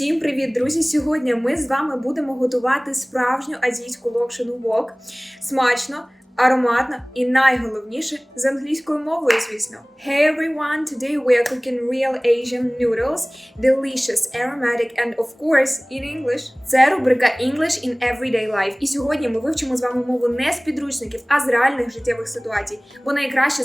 Всім привіт, друзі! Сьогодні ми з вами будемо готувати справжню азійську локшину вок. Смачно, ароматно і найголовніше з англійською мовою, звісно. Hey everyone! Today we are cooking real Asian noodles, delicious, aromatic and of course in English. Це рубрика English in Everyday Life. І сьогодні ми вивчимо з вами мову не з підручників, а з реальних життєвих ситуацій. Бо найкраще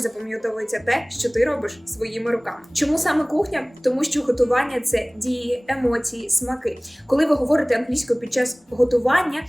запам'ятовується те, що ти робиш своїми руками. Чому саме кухня? Тому що готування це дії, емоції, смаки. Коли ви говорите англійською під час готування,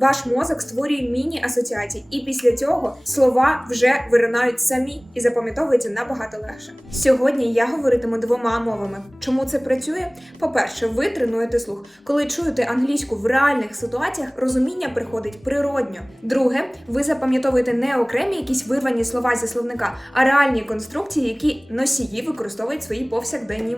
ваш мозок створює міні-асоціації, і після цього слова вже виринають самі і запам'ятовуються набагато легше. Сьогодні я говоритиму двома мовами. Чому це працює? По-перше, ви тренуєте слух. Коли чуєте англійську в реальних ситуаціях, розуміння приходить природньо. Друге, ви запам'ятовуєте не окремі якісь вирвані слова зі словника, а реальні конструкції, які носії використовують в своїй повсякденній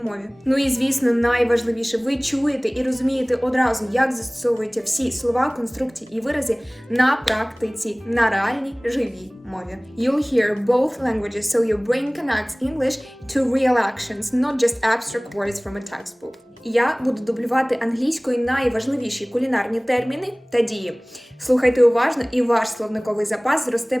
мові. Ну і звісно, найважливіше, ви чуєте і розумієте одразу, як застосовуються всі слова, конструкції і вирази на практиці, на реальній живій мові. You'll hear both languages, so your brain connects English to real actions, not just abstract words from a textbook. Я буду дублювати англійською найважливіші кулінарні терміни та дії. Слухайте уважно, і ваш словниковий запас зросте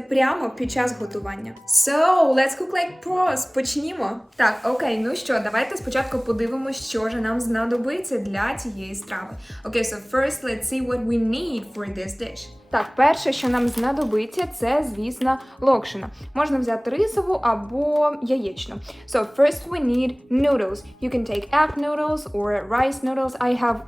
прямо під час готування. So, let's cook like pros. Почнімо. Так, окей, ну що, давайте спочатку подивимося, що ж нам знадобиться для цієї страви. Окей, so first let's see what we need for this dish. Так, перше, що нам знадобиться, це, звісно, локшина. Можна взяти рисову або яєчну. So, first we need noodles. You can take egg noodles or rice noodles. I have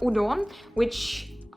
udon, which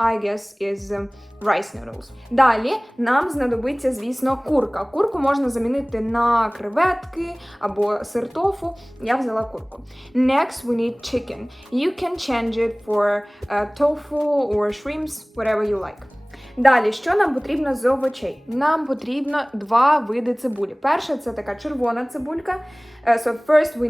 I guess is um, rice noodles. Далі нам знадобиться, звісно, курка. Курку можна замінити на креветки або сир тофу. Я взяла курку. Next we need chicken. You can change it for uh, tofu or shrimps, whatever you like. Далі, що нам потрібно з овочей? Нам потрібно два види цибулі. Перша це така червона цибулька. Uh, so first we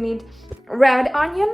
need red onion.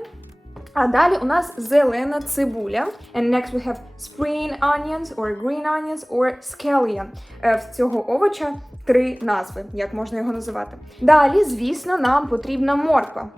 А далі у нас зелена цибуля. And next we have spring onions or green onions or scallion. Е, В цього овоча три назви, як можна його називати. Далі, звісно, нам потрібна морква.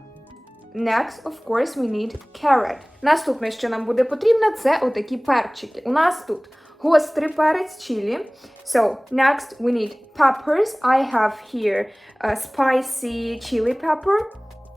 Next, of course, we need carrot. Наступне, що нам буде потрібно, це отакі перчики. У нас тут гострий перець чилі. So, next we need peppers. I have here a spicy chili pepper,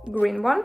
green one.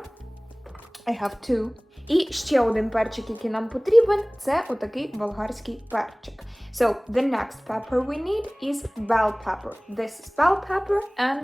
I have two. І ще один перчик, який нам потрібен, це отакий болгарський перчик. So, the next pepper we need is bell pepper. This is bell pepper and,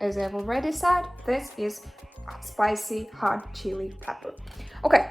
as I've already said, this is spicy hot chili pepper. Окей.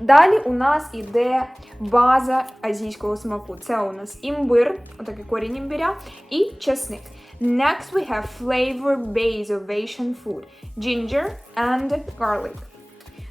Далі у нас іде база азійського смаку. Це у нас імбир, отакий корінь імбиря, і чесник. Next we have flavor base of Asian food. Ginger and garlic.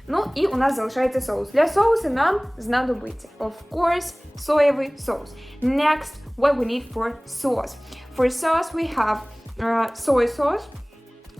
Ну і у нас залишається соус. Для соусу нам знадобиться, of course, соєвий соус. Next, what we need for sauce. For sauce we have uh, soy sauce,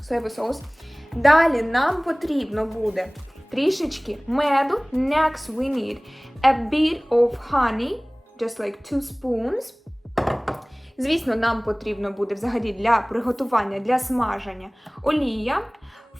соєвий соус. Далі нам потрібно буде трішечки меду. Next we need a bit of honey, just like two spoons. Звісно, нам потрібно буде взагалі для приготування, для смаження олія.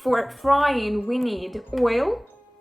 For frying we need oil.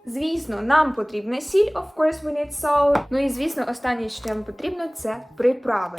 Звісно, нам потрібна сіль, of course we need salt. Ну і звісно, останнє, що нам потрібно, це приправи.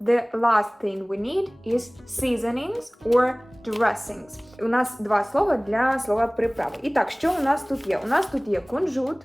The last thing we need is seasonings or dressings. У нас два слова для слова приправи. І так, що у нас тут є? У нас тут є кунжут,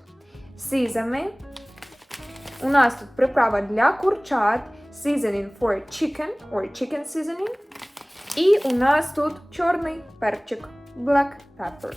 сізами. У нас тут приправа для курчат, seasoning for chicken or chicken seasoning. І у нас тут чорний перчик, black pepper.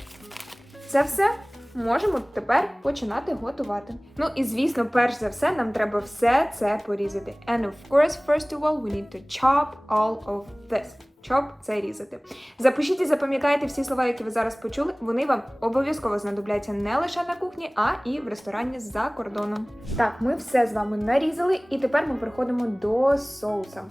Це все можемо тепер починати готувати. Ну і звісно, перш за все, нам треба все це порізати. And of course, first of all, we need to chop all of this. Chop – це різати. Запишіть і запам'ятайте всі слова, які ви зараз почули. Вони вам обов'язково знадобляться не лише на кухні, а і в ресторані за кордоном. Так, ми все з вами нарізали, і тепер ми переходимо до соуса.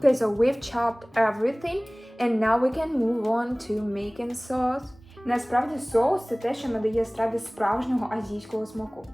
Okay, so we've chopped everything, and now we can move on to making sauce. Насправді соус це те, що надає страві справжнього азійського смаку.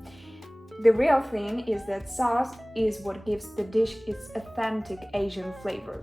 The real thing is that sauce is what gives the dish its authentic Asian flavor.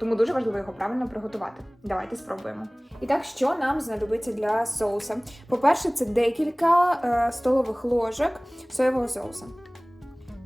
Тому дуже важливо його правильно приготувати. Давайте спробуємо. І так, що нам знадобиться для соуса? По-перше, це декілька е, столових ложок соєвого соусу.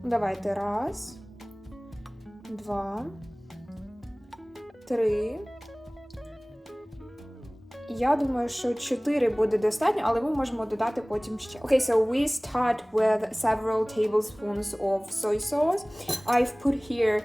Давайте раз, два, три. Я думаю, що 4 буде достатньо, але ми можемо додати потім ще. Okay, so we start with several tablespoons of soy sauce. I've put here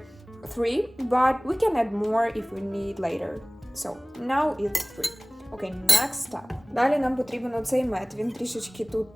3, but we can add more if we need later. So, now it's 3. Okay, next step. Далі нам потрібен оцей мед. Він трішечки тут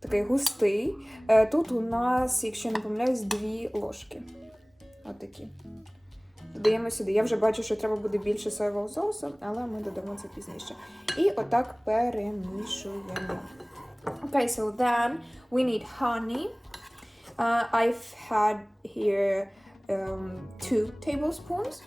такий густий. Е, Тут у нас, якщо не помиляюсь, дві ложки. Отакі. Додаємо сюди. Я вже бачу, що треба буде більше соєвого соусу, але ми додамо це пізніше. І отак перемішуємо. Okay, so then we need honey. Uh, I've had here um, two tablespoons.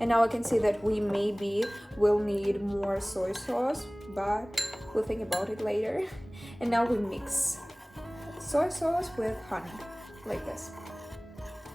And now I can see that we maybe will need more soy sauce, but we'll think about it later. And now we mix soy sauce with honey, like this.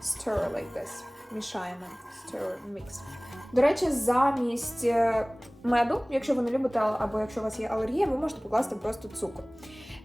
Stir like this. Мішаємо. Stir, mix. До речі, замість е, меду, якщо ви не любите або якщо у вас є алергія, ви можете покласти просто цукор.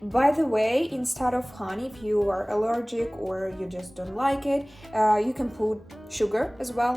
By the way, instead of honey, if you are allergic or you just don't like it, uh, you can put sugar as well.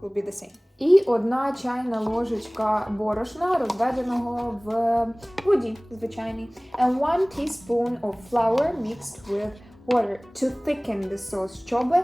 Will be the same. І одна чайна ложечка борошна, розведеного в воді, звичайній. And one teaspoon of flour mixed with water to thicken the sauce, щоб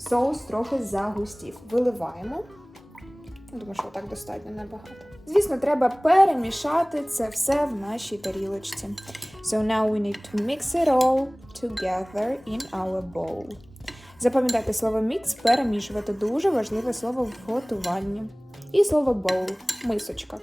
соус трохи загустів. Виливаємо. Думаю, що так достатньо небагато. Звісно, треба перемішати це все в нашій тарілочці. So now we need to mix it all together in our bowl. Запам'ятайте слово мікс перемішувати дуже важливе слово в готуванні. І слово bowl – мисочка.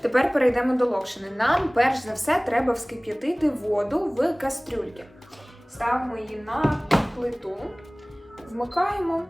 Тепер перейдемо до локшини. Нам перш за все треба вскип'ятити воду в кастрюльки. Ставимо її на плиту, вмикаємо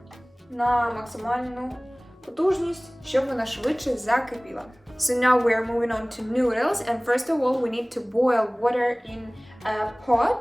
на максимальну потужність, щоб вона швидше закипіла. So now we're moving on to noodles and first of all we need to boil water in a pot.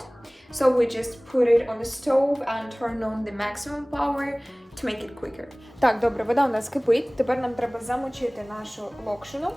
So we just put it on the stove and turn on the maximum power to make it quicker. Так, добре, вода у нас кипить. Тепер нам треба замочити нашу локшину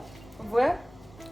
в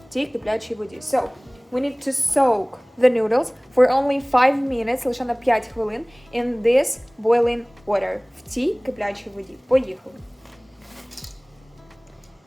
цій киплячій воді. So, we need to soak the noodles for only 5 minutes, лише на 5 хвилин, in this boiling water. В цій киплячій воді. Поїхали.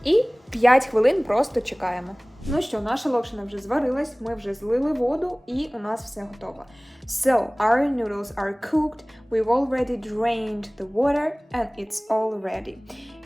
І 5 хвилин просто чекаємо. Ну що, наша локшина вже зварилась, ми вже злили воду і у нас все готово. So, our noodles are cooked, we've already drained the water and it's all ready.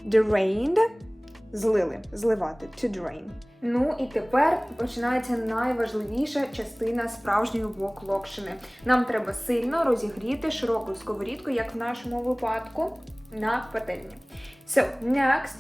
Drained – злили, зливати, to drain. Ну і тепер починається найважливіша частина справжньої вок-локшини. Нам треба сильно розігріти широку сковорідку, як в нашому випадку, на пательні. So, next,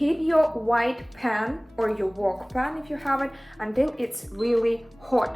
Heat your white pan or your wok pan if you have it until it's really hot.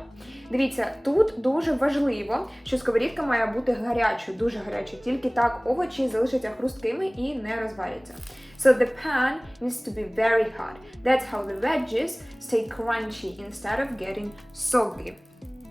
Дивіться, тут дуже важливо, що сковорідка має бути гарячою, дуже гарячою. Тільки так овочі залишаться хрусткими і не розваряться. So the pan needs to be very hot. That's how the veggies stay crunchy instead of getting soggy.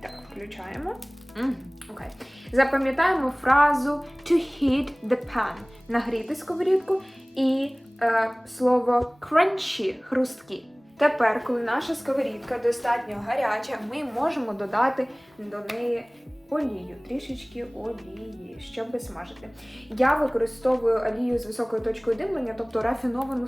Так, включаємо. Мгм, Окей. Запам'ятаємо фразу to heat the pan. Нагріти сковорідку і е, слово crunchy – хрусткі. Тепер, коли наша сковорідка достатньо гаряча, ми можемо додати до неї олію, трішечки олії, щоб смажити. Я використовую олію з високою точкою димлення, тобто рафіновану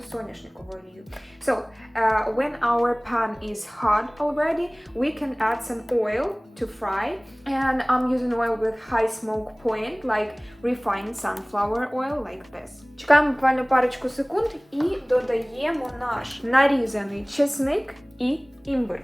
соняшникову олію. So, uh, when our pan is hot already, we can add some oil to fry. And I'm using oil with high smoke point, like refined sunflower oil, like this. Чекаємо буквально парочку секунд і додаємо наш нарізаний чесник і імбир.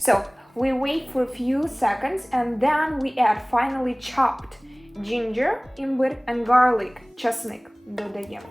So, we wait for a few seconds and then we add finally chopped ginger, імбир and garlic, часник. Додаємо.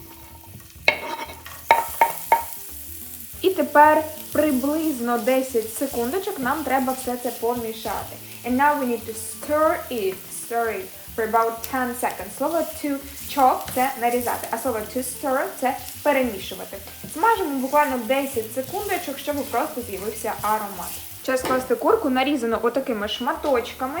І тепер приблизно 10 секундочок нам треба все це помішати. And now we need to stir it, stir it For about 10 seconds. Слово to chop – це нарізати, а слово to stir – це перемішувати. Смажимо буквально 10 секундочок, щоб просто з'явився аромат. Час класти курку нарізано отакими шматочками.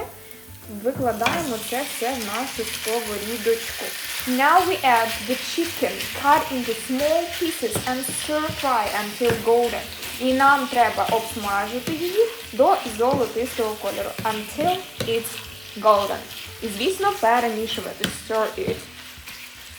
викладаємо це все в нашу сковорідочку. Now we add the chicken cut into small pieces and stir fry until golden. І нам треба обсмажити її до золотистого кольору. Until it's golden. І, звісно, перемішувати. Stir it.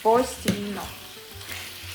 Постійно.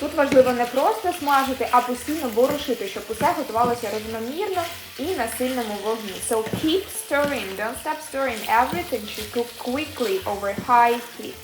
Тут важливо не просто смажити, а постійно ворушити, щоб усе готувалося рівномірно і на сильному вогні. So keep stirring, don't stop stirring. Everything should cook quickly over high heat.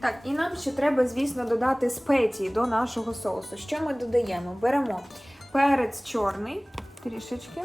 Так, і нам ще треба, звісно, додати спеції до нашого соусу. Що ми додаємо? Беремо перець чорний, трішечки.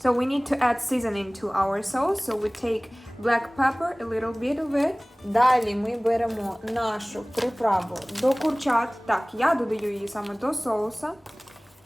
So we need to add seasoning to our sauce. So we take black pepper, a little bit of it. Далі ми беремо нашу приправу до курчат. Так, я додаю її саме до соуса.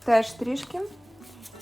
Теж трішки.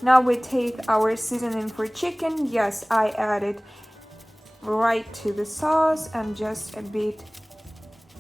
Now we take our seasoning for chicken. Yes, I added right to the sauce and just a bit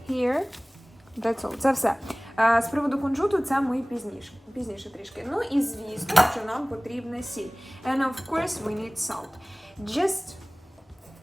here. That's all. Це все. Е, З приводу кунжуту це ми пізніше, пізніше трішки. Ну і звісно, що нам потрібна сіль. And of course we need salt. Just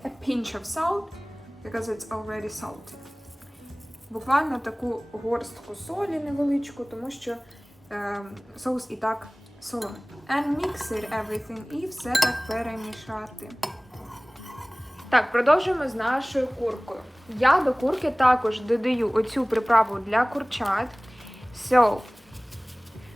a pinch of salt, because it's already salty. Буквально таку горстку солі невеличку, тому що е, соус і так солоний. And mix it everything і все так перемішати. Так, продовжуємо з нашою куркою. Я до курки також додаю оцю приправу для курчат. So,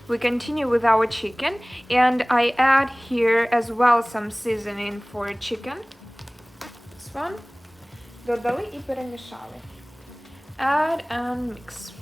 we continue with our chicken. And I add here as well some seasoning for chicken. This one. Додали і перемішали. Add and mix.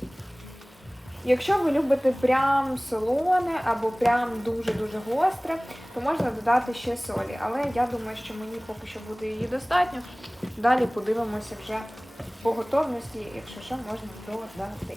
Якщо ви любите прям солоне або прям дуже-дуже гостре, то можна додати ще солі. Але я думаю, що мені поки що буде її достатньо. Далі подивимося вже по готовності, якщо що, можна додати.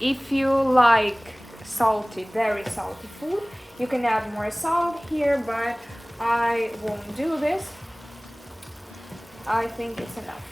If you like salty, very salty food, you can add more salt here, but I won't do this. I think it's enough.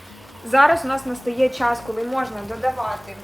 Зараз у нас настає час, коли можна додавати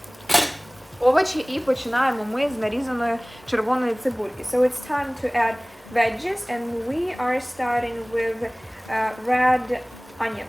овочі і починаємо ми з нарізаної червоної цибульки. So it's time to add veggies and we are starting with uh, red onion.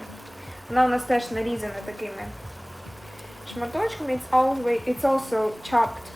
Вона у нас теж нарізана такими шматочками. It's always it's also chopped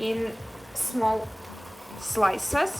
in small slices.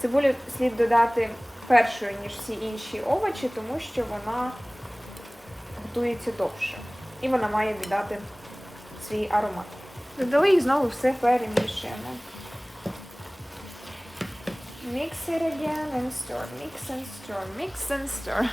Цибулю слід додати першою, ніж всі інші овочі, тому що вона готується довше. І вона має віддати свій аромат. Додали і знову все перемішуємо. Mix it again and stir. Mix and stir. Mix and stir.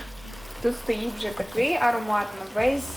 Тут стоїть вже такий аромат на весь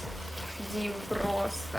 дім просто.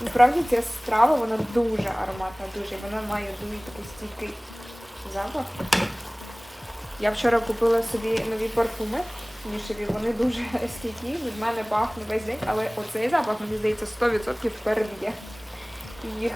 Насправді ця страва, вона дуже ароматна, дуже. Вона має дуже такий стійкий запах. Я вчора купила собі нові парфуми нішеві, вони дуже стійкі, від мене пахне весь день, але оцей запах, мені здається, 100% переб'є їх.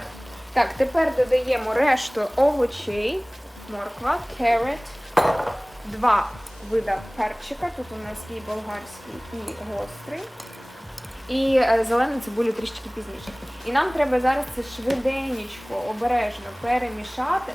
Так, тепер додаємо решту овочей, морква, carrot, два вида перчика. Тут у нас і болгарський, і гострий. І е, зелену цибулю трішки пізніше. І нам треба зараз це швиденечко, обережно перемішати,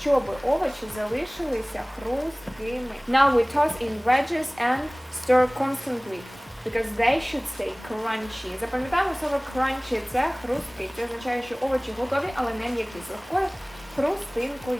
щоб овочі залишилися хрусткими. Now we toss in veggies and stir constantly. Because they should stay crunchy. Запам'ятаємо слово crunchy – це хрусткий. Це означає, що овочі готові, але не м'які. З легкою хрустинкою.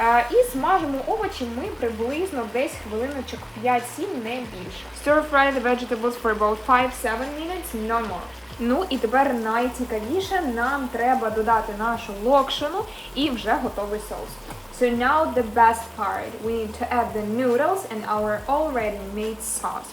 Е, І смажимо овочі ми приблизно десь хвилиночок 5-7, не більше. Stir fry the vegetables for about 5-7 minutes, no more. Ну і тепер найцікавіше, нам треба додати нашу локшину і вже готовий соус. So now the best part, we need to add the noodles and our already made sauce.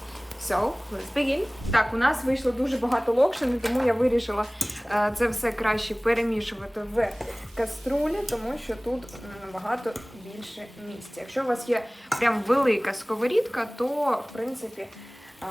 So, let's begin. Так, у нас вийшло дуже багато локшини, тому я вирішила е, це все краще перемішувати в каструлі, тому що тут набагато більше місця. Якщо у вас є прям велика сковорідка, то в принципі е,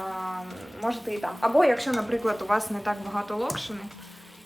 можете і там. Або якщо, наприклад, у вас не так багато локшини,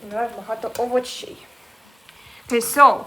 і не так багато овочей. Okay, so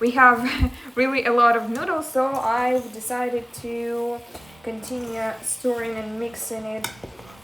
we have really a lot of noodles, so I've decided to continue stirring and mixing it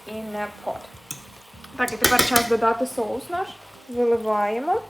in a pot. Так, і тепер час додати соус наш. Виливаємо.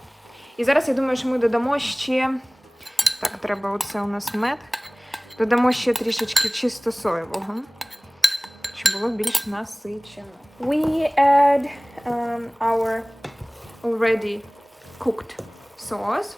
І зараз я думаю, що ми додамо ще Так, треба оце у нас мед. Додамо ще трішечки чисто соєвого, щоб було більш насичено. We add um, our already cooked sauce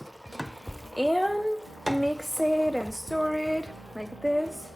and mix it and stir it like this.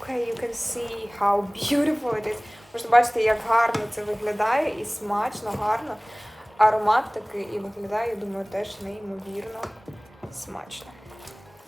Okay, you can see how beautiful it is. Можете бачити, як гарно це виглядає і смачно, гарно. Аромат такий і виглядає, я думаю, теж неймовірно смачно.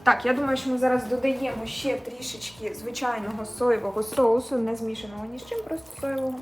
Так, я думаю, що ми зараз додаємо ще трішечки звичайного соєвого соусу, не змішаного ні з чим, просто соєвого.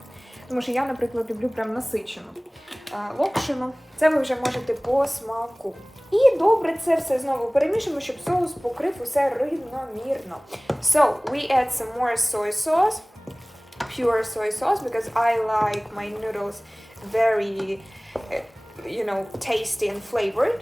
Тому що я, наприклад, люблю прям насичену локшину. Це ви вже можете по смаку. І добре це все знову перемішуємо, щоб соус покрив усе рівномірно. So, we add some more soy sauce, pure soy sauce, because I like my noodles very, uh, you know, tasty and flavored.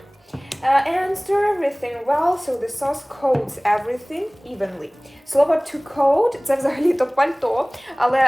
Uh, and stir everything well so the sauce coats everything evenly. Слово to coat це взагалі-то пальто, але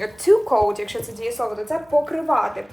ем, to coat, якщо це дієслово, то це покривати.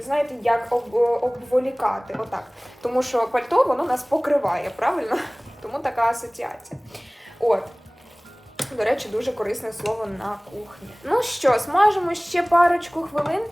Знаєте, як об, обволікати, отак. Тому що пальто воно нас покриває, правильно? Тому така асоціація. От. До речі, дуже корисне слово на кухні. Ну що, смажимо ще парочку хвилин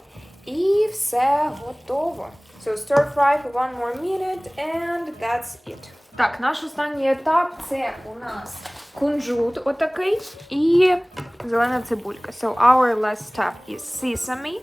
і все готово. So stir fry for one more minute and that's it. Так, наш останній етап це у нас кунжут отакий і зелена цибулька. So our last step is sesame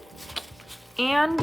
and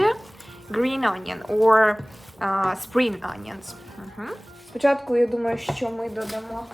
green onion or uh, spring onions. Мгм. Спочатку я думаю, що ми додамо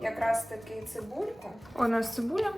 якраз таки цибульку. У нас цибуля.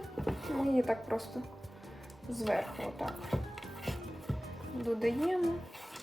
Ми її так просто зверху отак додаємо.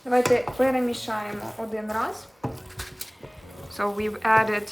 Давайте перемішаємо один раз. So we've added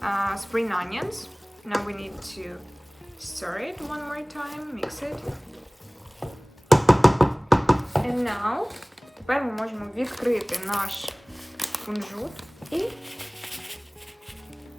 uh, spring onions. Now we need to stir it one more time, mix it. And now тепер ми можемо відкрити наш кунжут і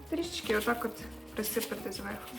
трішечки отак от присипати зверху.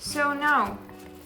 So now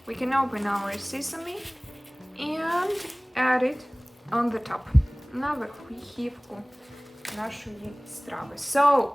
we can open our sesame and add it on the top. На верхівку нашої страви. So,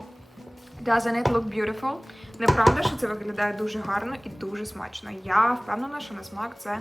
doesn't it look beautiful? Неправда, що це виглядає дуже гарно і дуже смачно. Я впевнена, що на смак це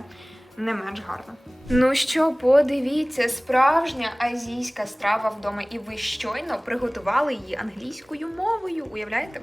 не менш гарно. Ну що, подивіться, справжня азійська страва вдома, і ви щойно приготували її англійською мовою. Уявляєте?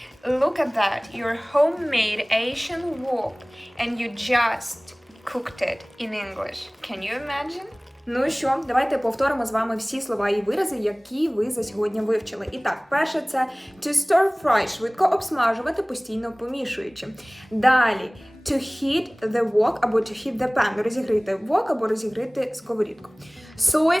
Look at that, your homemade Asian wok, and you just cooked it in English. Can you imagine? Ну що, давайте повторимо з вами всі слова і вирази, які ви за сьогодні вивчили. І так, перше це to stir fry, швидко обсмажувати, постійно помішуючи. Далі to heat the wok або to heat the pan, розігріти wok або розігріти сковорідку. Soy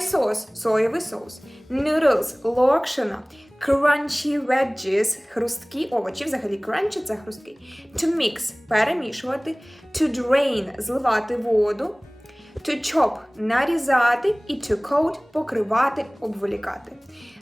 sauce, соєвий соус. Noodles, локшина. Crunchy veggies, хрусткі овочі, взагалі crunchy – це хрусткі. To mix – перемішувати. To drain – зливати воду. To chop – нарізати і to coat – покривати, обволікати.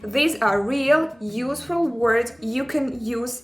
These are real, useful words you can use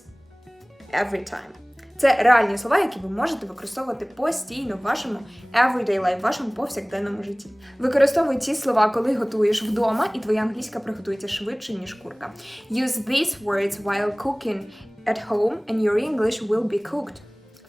every time. Це реальні слова, які ви можете використовувати постійно в вашому everyday life, в вашому повсякденному житті. Використовуй ці слова, коли готуєш вдома, і твоя англійська приготується швидше, ніж курка. Use these words while cooking at home, and your English will be cooked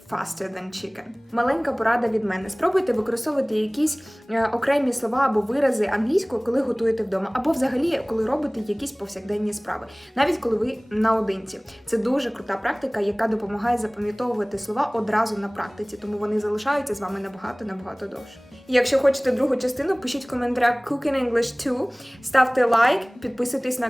faster than chicken. Маленька порада від мене. Спробуйте використовувати якісь е, окремі слова або вирази англійською, коли готуєте вдома, або взагалі, коли робите якісь повсякденні справи, навіть коли ви наодинці. Це дуже крута практика, яка допомагає запам'ятовувати слова одразу на практиці, тому вони залишаються з вами набагато набагато довше. Якщо хочете другу частину, пишіть в коментарях Cooking English 2, ставте лайк, підписуйтесь на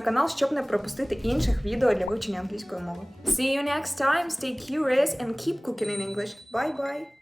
канал, щоб не пропустити інших відео для вивчення англійської мови. See you next time, stay curious and keep cooking in English. Bye bye!